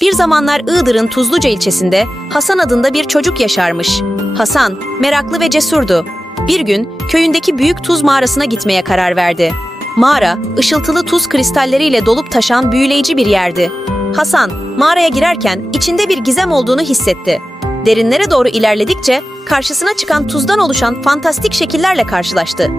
Bir zamanlar Iğdır'ın Tuzluca ilçesinde Hasan adında bir çocuk yaşarmış. Hasan meraklı ve cesurdu. Bir gün köyündeki büyük tuz mağarasına gitmeye karar verdi. Mağara, ışıltılı tuz kristalleriyle dolup taşan büyüleyici bir yerdi. Hasan, mağaraya girerken içinde bir gizem olduğunu hissetti. Derinlere doğru ilerledikçe karşısına çıkan tuzdan oluşan fantastik şekillerle karşılaştı.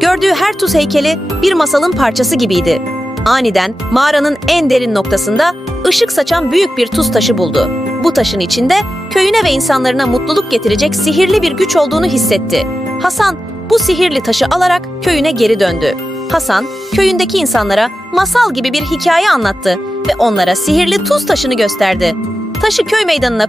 Gördüğü her tuz heykeli bir masalın parçası gibiydi. Aniden mağaranın en derin noktasında ışık saçan büyük bir tuz taşı buldu. Bu taşın içinde köyüne ve insanlarına mutluluk getirecek sihirli bir güç olduğunu hissetti. Hasan bu sihirli taşı alarak köyüne geri döndü. Hasan köyündeki insanlara masal gibi bir hikaye anlattı ve onlara sihirli tuz taşını gösterdi. Taşı köy meydanına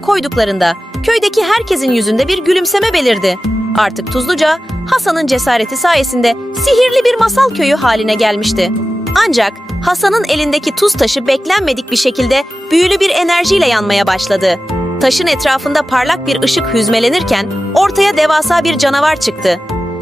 koyduklarında köydeki herkesin yüzünde bir gülümseme belirdi. Artık Tuzluca Hasan'ın cesareti sayesinde sihirli bir masal köyü haline gelmişti. Ancak Hasan'ın elindeki tuz taşı beklenmedik bir şekilde büyülü bir enerjiyle yanmaya başladı. Taşın etrafında parlak bir ışık hüzmelenirken ortaya devasa bir canavar çıktı.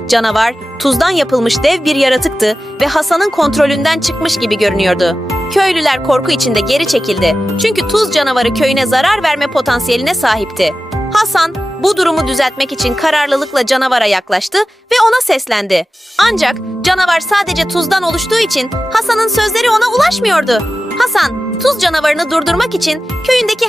Canavar tuzdan yapılmış dev bir yaratıktı ve Hasan'ın kontrolünden çıkmış gibi görünüyordu. Köylüler korku içinde geri çekildi. Çünkü tuz canavarı köyüne zarar verme potansiyeline sahipti. Hasan bu durumu düzeltmek için kararlılıkla canavara yaklaştı ve ona seslendi. Ancak canavar sadece tuzdan oluştuğu için Hasan'ın sözleri ona ulaşmıyordu. Hasan, tuz canavarını durdurmak için köyündeki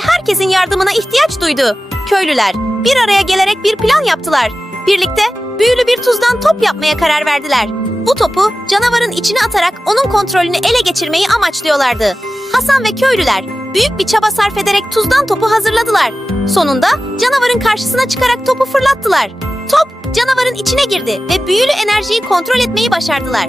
herkesin yardımına ihtiyaç duydu. Köylüler bir araya gelerek bir plan yaptılar. Birlikte büyülü bir tuzdan top yapmaya karar verdiler. Bu topu canavarın içine atarak onun kontrolünü ele geçirmeyi amaçlıyorlardı. Hasan ve köylüler büyük bir çaba sarf ederek tuzdan topu hazırladılar. Sonunda canavarın karşısına çıkarak topu fırlattılar. Top canavarın içine girdi ve büyülü enerjiyi kontrol etmeyi başardılar.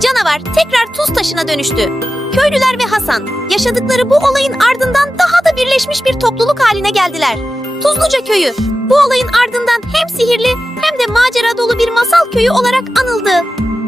Canavar tekrar tuz taşına dönüştü. Köylüler ve Hasan yaşadıkları bu olayın ardından daha da birleşmiş bir topluluk haline geldiler. Tuzluca köyü bu olayın ardından hem sihirli hem de macera dolu bir masal köyü olarak anıldı.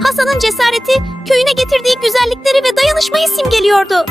Hasan'ın cesareti köyüne getirdiği güzellikleri ve dayanışmayı simgeliyordu.